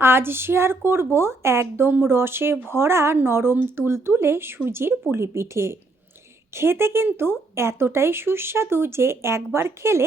আজ শেয়ার করব একদম রসে ভরা নরম তুলতুলে সুজির পুলি পিঠে খেতে কিন্তু এতটাই সুস্বাদু যে একবার খেলে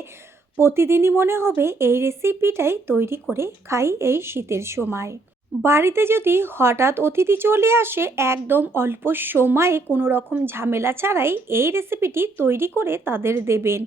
প্রতিদিনই মনে হবে এই রেসিপিটাই তৈরি করে খাই এই শীতের সময়। বাড়িতে যদি হঠাৎ অতিথি চলে আসে, একদম অল্প সময়ে কোনো রকম ঝামেলা ছাড়াই এই রেসিপিটি তৈরি করে তাদের দেবেন।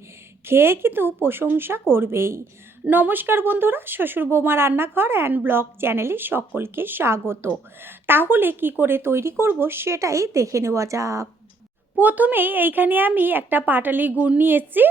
খেয়ে কিন্তু প্রশংসা করবেই। নমস্কার বন্ধুরা, শ্বশুর বৌমা রান্নাঘর অ্যান্ড ব্লগ চ্যানেলে সকলকে স্বাগত। তাহলে কি করে তৈরি করব সেটাই দেখে নেওয়া যাক। প্রথমেই এইখানে আমি একটা পাটালি গুড় নিয়েছি।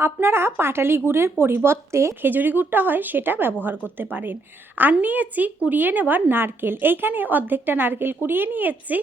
আপনারা পাটালি গুড়ের পরিবর্তে খেজুরি গুড়টা হয় সেটা ব্যবহার করতে পারেন। আর নিয়েছি কুড়িয়ে নেওয়ার নারকেল। এইখানে অর্ধেকটা নারকেল কুড়িয়ে নিয়েছি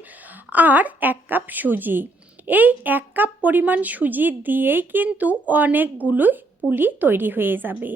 আর এক কাপ সুজি। এই এক কাপ পরিমাণ সুজি দিয়েই কিন্তু অনেকগুলোই পুলি তৈরি হয়ে যাবে।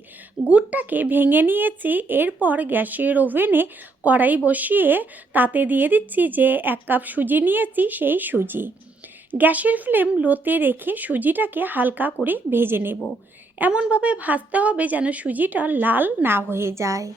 গুড়টাকে ভেঙে নিয়েছি, এরপর গ্যাসের ওভেনে কড়াই বসিয়ে তাতে দিয়ে দিচ্ছি যে এক কাপ সুজি নিয়েছি, সেই সুজি। গ্যাসের ফ্লেম লোতে রেখে সুজিটাকে হালকা করে ভেজে নেব। এমনভাবে ভাজতে হবে যেন সুজিটা লাল না হয়ে যায়।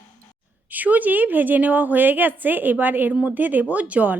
সুজি ভেজে নেওয়া হয়ে গেছে, এবার এর মধ্যে দেব জল।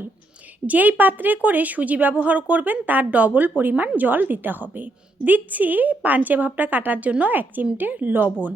যেই পাত্রে করে সুজি ব্যবহার করবেন, তার ডবল পরিমাণ জল দিতে হবে। দিচ্ছি পাঞ্চে ভাবটা কাটার জন্য এক চিমটে লবণ।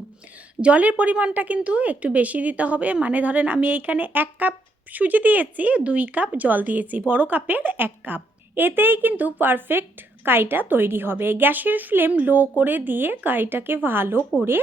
জলের পরিমাণটা কিন্তু একটু বেশি দিতে হবে। মানে ধরেন আমি এইখানে এক কাপ সুজি দিয়েছি, দুই কাপ জল দিয়েছি, বড় কাপের এক কাপ। এতেই কিন্তু পারফেক্ট কাইটা তৈরি হবে। গ্যাসের ফ্লেম লো করে দিয়ে কাইটাকে ভালো করে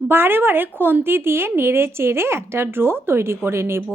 বারে বারে খন্তি দিয়ে নেড়ে চেড়ে একটা ড্রো তৈরি করে নেব।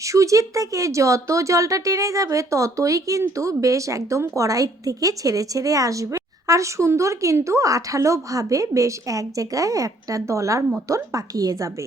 সুজির থেকে যত জলটা টেনে যাবে, ততই কিন্তু বেশ একদম কড়াই থেকে ছেড়ে ছেড়ে আসবে। আর সুন্দর কিন্তু আঠালোভাবে বেশ এক জায়গায় একটা দলার মতন পাকিয়ে যাবে।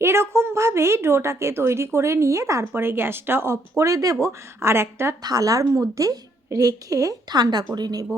এরকমভাবেই ডোটাকে তৈরি করে নিয়ে তারপরে গ্যাসটা অফ করে দেব আর একটা থালার মধ্যে রেখে ঠান্ডা করে নেব।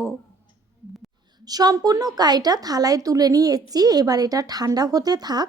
সম্পূর্ণ কাইটা থালায় তুলে নিয়েছি। এবার এটা ঠান্ডা হতে থাক।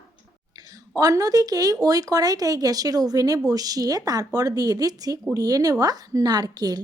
অন্যদিকেই ওই কড়াইটাই গ্যাসের ওভেনে বসিয়ে তারপর দিয়ে দিচ্ছি কুড়িয়ে নেওয়া নারকেল।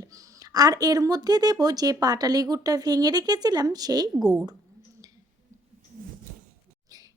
আর এর মধ্যে দেব যে পাটালি গুড়টা ভেঙে রেখেছিলাম সেই গুড়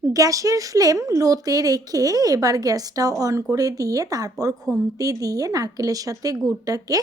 গ্যাসের ফ্লেম লোতে রেখে এবার গ্যাসটা অন করে দিয়ে তারপর খমতি দিয়ে নারকেলের সাথে গুড়টাকে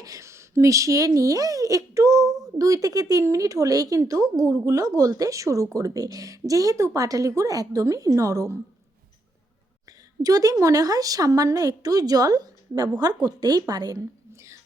মিশিয়ে নিয়ে একটু দুই থেকে তিন মিনিট হলেই কিন্তু গুড়গুলো গলতে শুরু করবে। যেহেতু পাটালি গুড় একদমই নরম। যদি মনে হয় সামান্য একটু জল ব্যবহার করতেই পারেন।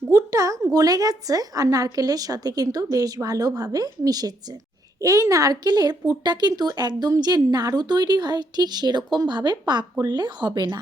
গুড়টা গলে গেছে আর নারকেলের সাথে কিন্তু বেশ ভালোভাবে মিশেছে। এই নারকেলের পুরটা কিন্তু একদম যে নাড়ু তৈরি হয়, ঠিক সেরকমভাবে পাক করলে হবে না।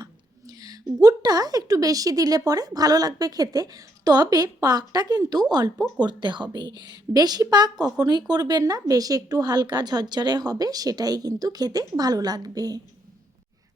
গুড়টা একটু বেশি দিলে পরে ভালো লাগবে খেতে, তবে পাকটা কিন্তু অল্প করতে হবে। বেশি পাক কখনোই করবেন না, বেশি একটু হালকা ঝরঝরে হবে, সেটাই কিন্তু খেতে ভালো লাগবে।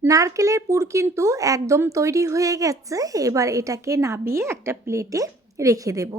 নারকেলের পুর কিন্তু একদম তৈরি হয়ে গেছে। এবার এটাকে নাবিয়ে একটা প্লেটে রেখে দেব।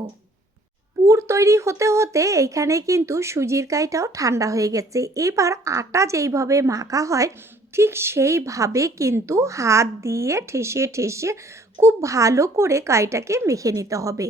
পুর তৈরি হতে হতে এইখানে কিন্তু সুজির কাইটাও ঠান্ডা হয়ে গেছে। এবার আটা যেইভাবে মাখা হয়, ঠিক সেইভাবে কিন্তু হাত দিয়ে ঠেসে ঠেসে খুব ভালো করে কাইটাকে মেখে নিতে হবে।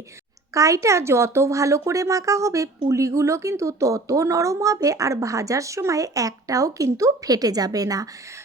কাইটা যত ভালো করে মাখা হবে, পুলিগুলো কিন্তু তত নরম হবে আর ভাজার সময় একটাও কিন্তু ফেটে যাবে না।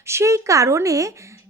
সেই কারণে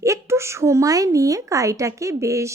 একটু সময় নিয়ে কাইটাকে বেশ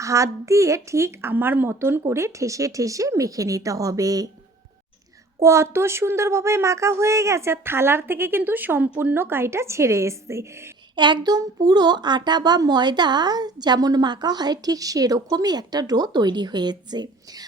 হাত দিয়ে ঠিক আমার মতন করে ঠেসে ঠেসে মেখে নিতে হবে। কত সুন্দরভাবে মাখা হয়ে গেছে থালার থেকে কিন্তু সম্পূর্ণ কাইটা ছেড়ে এসছে। একদম পুরো আটা বা ময়দা যেমন মাখা হয়, ঠিক সেরকমই একটা ডো তৈরি হয়েছে।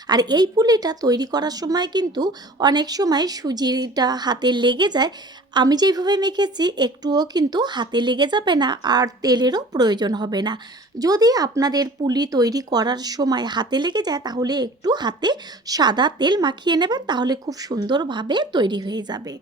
আর এই পুলিটা তৈরি করার সময় কিন্তু অনেক সময় সুজিটা হাতে লেগে যায়। আমি যেভাবে মেখেছি, একটুও কিন্তু হাতে লেগে যাবে না আর তেলেরও প্রয়োজন হবে না। যদি আপনাদের পুলি তৈরি করার সময় হাতে লেগে যায়, তাহলে একটু হাতে সাদা তেল মাখিয়ে নেবেন, তাহলে খুব সুন্দরভাবে তৈরি হয়ে যাবে।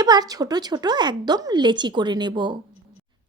এবার ছোট ছোট একদম লেচি করে নেব।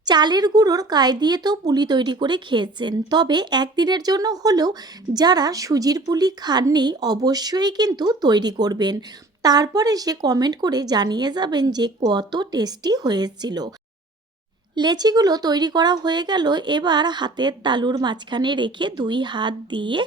চালের গুঁড়োর কায় দিয়ে তো পুলি তৈরি করে খেয়েছেন। তবে একদিনের জন্য হলেও যারা সুজির পুলি খাননি, অবশ্যই কিন্তু তৈরি করবেন। তারপরে সে কমেন্ট করে জানিয়ে যাবেন যে কত টেস্টি হয়েছিল। লেচিগুলো তৈরি করা হয়ে গেল, এবার হাতের তালুর মাঝখানে রেখে দুই হাত দিয়ে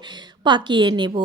পাকিয়ে নেব।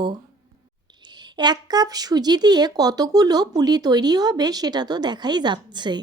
এক কাপ সুজি দিয়ে কতগুলো পুলি তৈরি হবে সেটা তো দেখাই যাচ্ছে।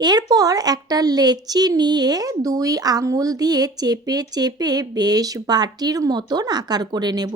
এরপর একটা লেচি নিয়ে দুই আঙুল দিয়ে চেপে চেপে বেশ বাটির মতন আকার করে নেব।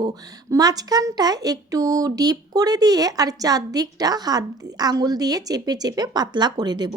মাঝখানটা একটু ডিপ করে দিয়ে আর চারদিকটা হাত আঙুল দিয়ে চেপে চেপে পাতলা করে দেব।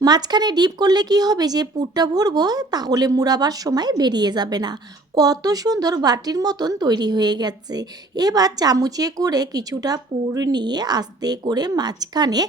মাঝখানে ডিপ করলে কি হবে? যে পুরটা ভরবো, তাহলে মুড়াবার সময় বেরিয়ে যাবে না। কত সুন্দর বাটির মতন তৈরি হয়ে গেছে। এবার চামচে করে কিছুটা পুর নিয়ে আস্তে করে মাঝখানে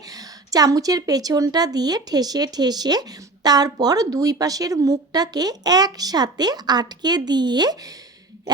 চামচের পেছনটা দিয়ে ঠেসে ঠেসে তারপর দুই পাশের মুখটাকে একসাথে আটকে দিয়ে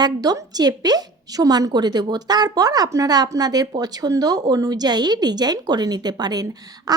একদম চেপে সমান করে দেব। তারপর আপনারা আপনাদের পছন্দ অনুযায়ী ডিজাইন করে নিতে পারেন।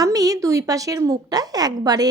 আমি দুই পাশের মুখটা একবারে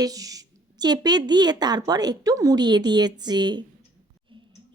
চেপে দিয়ে তারপর একটু মুড়িয়ে দিয়েছি।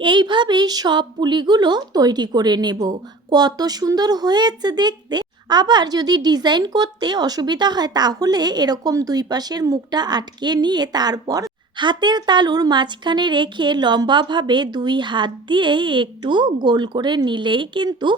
এইভাবেই সব পুলিগুলো তৈরি করে নেব। কত সুন্দর হয়েছে দেখতে। আবার যদি ডিজাইন করতে অসুবিধা হয়, তাহলে এরকম দুই পাশের মুখটা আটকে নিয়ে তারপর হাতের তালুর মাঝখানে রেখে লম্বাভাবে দুই হাত দিয়ে একটু গোল করে নিলেই কিন্তু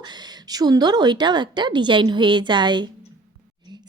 সুন্দর ওইটাও একটা ডিজাইন হয়ে যায়।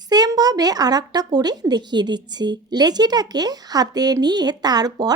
সেমভাবে আর একটা করে দেখিয়ে দিচ্ছি। লেচিটাকে হাতে নিয়ে তারপর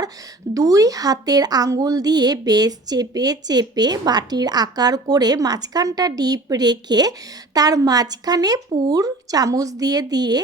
দুই হাতের আঙ্গুল দিয়ে বেশ চেপে চেপে বাটির আকার করে মাঝখানটা ডিপ রেখে তার মাঝখানে পুর চামচ দিয়ে দিয়ে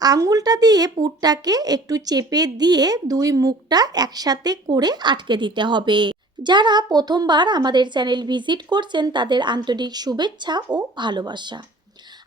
আঙুলটা দিয়ে পুরটাকে একটু চেপে দিয়ে দুই মুখটা একসাথে করে আটকে দিতে হবে। যারা প্রথমবার আমাদের চ্যানেল ভিজিট করছেন তাদের আন্তরিক শুভেচ্ছা ও ভালোবাসা।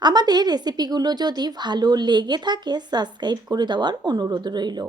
আমাদের রেসিপিগুলো যদি ভালো লেগে থাকে সাবস্ক্রাইব করে দেওয়ার অনুরোধ রইল।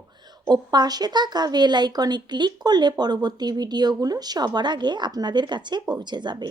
ও পাশে থাকা বেল আইকনে ক্লিক করলে পরবর্তী ভিডিওগুলো সবার আগে আপনাদের কাছে পৌঁছে যাবে।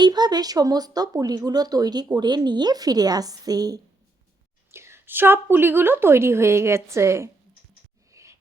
এইভাবে সমস্ত পুলিগুলো তৈরি করে নিয়ে ফিরে আসছি। সব পুলিগুলো তৈরি হয়ে গেছে।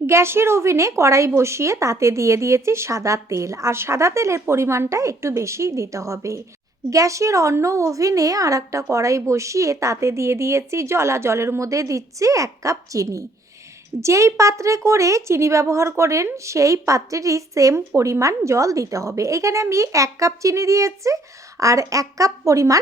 গ্যাসের ওভেনে কড়াই বসিয়ে তাতে দিয়ে দিয়েছি সাদা তেল। আর সাদা তেলের পরিমাণটা একটু বেশি দিতে হবে। গ্যাসের অন্য ওভেনে আর একটা কড়াই বসিয়ে তাতে দিয়ে দিয়েছি জলা জলের মধ্যে দিচ্ছি এক কাপ চিনি। যেই পাত্রে করে চিনি ব্যবহার করেন, সেই পাত্রেরই সেম পরিমাণ জল দিতে হবে। এখানে আমি এক কাপ চিনি দিয়েছি আর এক কাপ পরিমাণ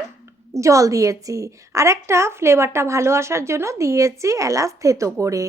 জল দিয়েছি। আর একটা ফ্লেভারটা ভালো আসার জন্য দিয়েছি এলাচ থেতো করে।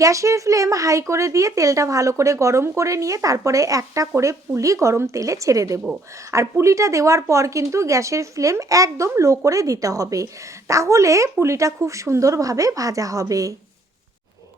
গ্যাসের ফ্লেম হাই করে দিয়ে তেলটা ভালো করে গরম করে নিয়ে তারপরে একটা করে পুলি গরম তেলে ছেড়ে দেব। আর পুলিটা দেওয়ার পর কিন্তু গ্যাসের ফ্লেম একদম লো করে দিতে হবে। তাহলে পুলিটা খুব সুন্দরভাবে ভাজা হবে।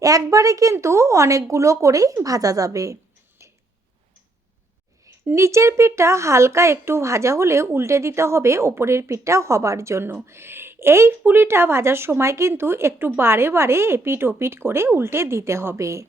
একবারে কিন্তু অনেকগুলো করেই ভাজা যাবে। নিচের পিঠটা হালকা একটু ভাজা হলে উল্টে দিতে হবে, ওপরের পিঠটা হবার জন্য। এই পুলিটা ভাজার সময় কিন্তু একটু বারে বারে এপিট ওপিট করে উল্টে দিতে হবে।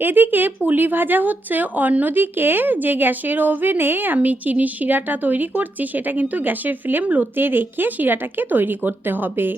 এদিকে পুলি ভাজা হচ্ছে অন্যদিকে যে গ্যাসের ওভেনে আমি চিনি শিরাটা তৈরি করছি, সেটা কিন্তু গ্যাসের ফ্লেম লোতে রেখে শিরাটাকে তৈরি করতে হবে।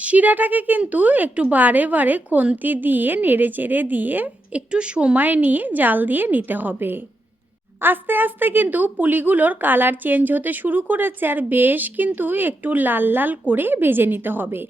শিরাটাকে কিন্তু একটু বারে বারে খন্তি দিয়ে, নেড়ে চেড়ে দিয়ে একটু সময় নিয়ে জাল দিয়ে নিতে হবে। আস্তে আস্তে কিন্তু পুলিগুলোর কালার চেঞ্জ হতে শুরু করেছে আর বেশ কিন্তু একটু লাল লাল করে ভেজে নিতে হবে।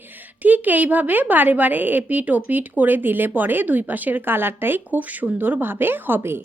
ঠিক এইভাবে বারে বারে এপিট ওপিট করে দিলে পরে দুই পাশের কালারটাই খুব সুন্দরভাবে হবে।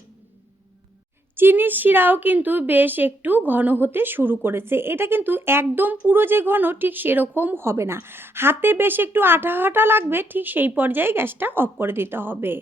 চিনির শিরাও কিন্তু বেশ একটু ঘন হতে শুরু করেছে। এটা কিন্তু একদম পুরো যে ঘন ঠিক সেরকম হবে না। হাতে বেশ একটু আঠা আঠা লাগবে, ঠিক সেই পর্যায়ে গ্যাসটা অফ করে দিতে হবে।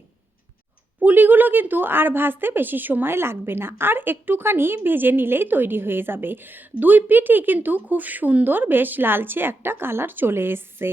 পুলিগুলো কিন্তু আর ভাজতে বেশি সময় লাগবে না, আর একটুখানি ভেজে নিলেই তৈরি হয়ে যাবে। দুই পিঠই কিন্তু খুব সুন্দর বেশ লালচে একটা কালার চলে এসছে।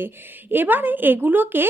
এবারে এগুলোকে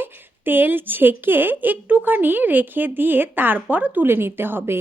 তেল ছেঁকে একটুখানি রেখে দিয়ে তারপর তুলে নিতে হবে।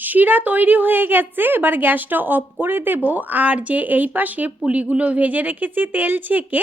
শিরা তৈরি হয়ে গেছে, এবার গ্যাসটা অফ করে দেব, আর যে এই পাশে পুলিগুলো ভেজে রেখেছি তেল ছেঁকে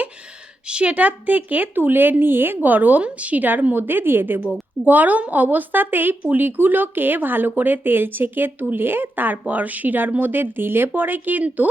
সেটার থেকে তুলে নিয়ে গরম শিরার মধ্যে দিয়ে দেব। গরম অবস্থাতেই পুলিগুলোকে ভালো করে তেল ছেঁকে তুলে তারপর শিরার মধ্যে দিলে পরে কিন্তু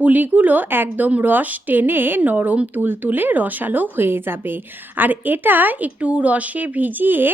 পুলিগুলো একদম রস টেনে নরম তুলতুলে রসালো হয়ে যাবে। আর এটা একটু রসে ভিজিয়ে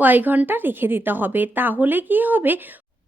কয়েক ঘণ্টা রেখে দিতে হবে। তাহলে কি হবে?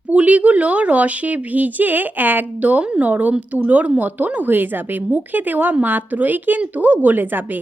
পুলিগুলো রসে ভিজে একদম নরম তুলোর মতন হয়ে যাবে। মুখে দেওয়া মাত্রই কিন্তু গলে যাবে।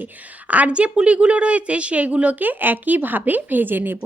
আর যে পুলিগুলো রয়েছে, সেগুলোকে একইভাবে ভেজে নেব।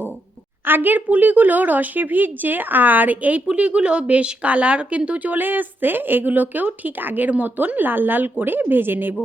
আগের পুলিগুলো রসে ভিজছে, আর এই পুলিগুলো বেশ কালার কিন্তু চলে এসছে। এগুলোকেও ঠিক আগের মতন লাল লাল করে ভেজে নেব।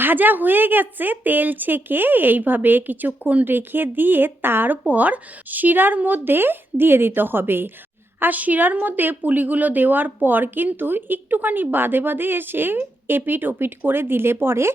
ভাজা হয়ে গেছে, তেল ছেঁকে এইভাবে কিছুক্ষণ রেখে দিয়ে তারপর শিরার মধ্যে দিয়ে দিতে হবে। আর শিরার মধ্যে পুলিগুলো দেওয়ার পর কিন্তু একটুখানি বাদে বাদে এসে এপিট ওপিট করে দিলে পরে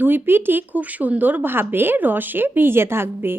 দুই পিঠই খুব সুন্দরভাবে রসে ভিজে থাকবে।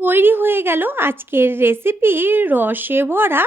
তৈরি হয়ে গেল আজকের রেসিপি রসে ভরা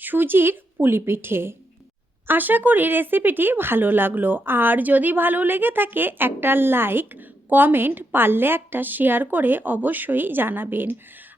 সুজির পুলি পিঠে। আশা করি রেসিপিটি ভালো লাগল। আর যদি ভালো লেগে থাকে, একটা লাইক কমেন্ট পারলে একটা শেয়ার করে অবশ্যই জানাবেন।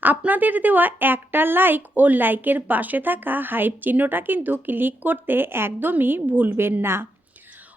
আপনাদের দেওয়া একটা লাইক ও লাইকের পাশে থাকা হাইপ চিহ্নটা কিন্তু ক্লিক করতে একদমই ভুলবেন না।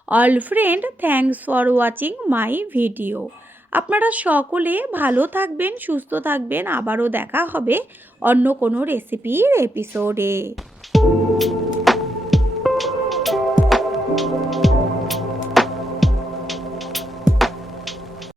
All friend thanks for watching my video আপনারা সকলে ভালো থাকবেন, সুস্থ থাকবেন। আবারও দেখা হবে অন্য কোনো রেসিপির এপিসোডে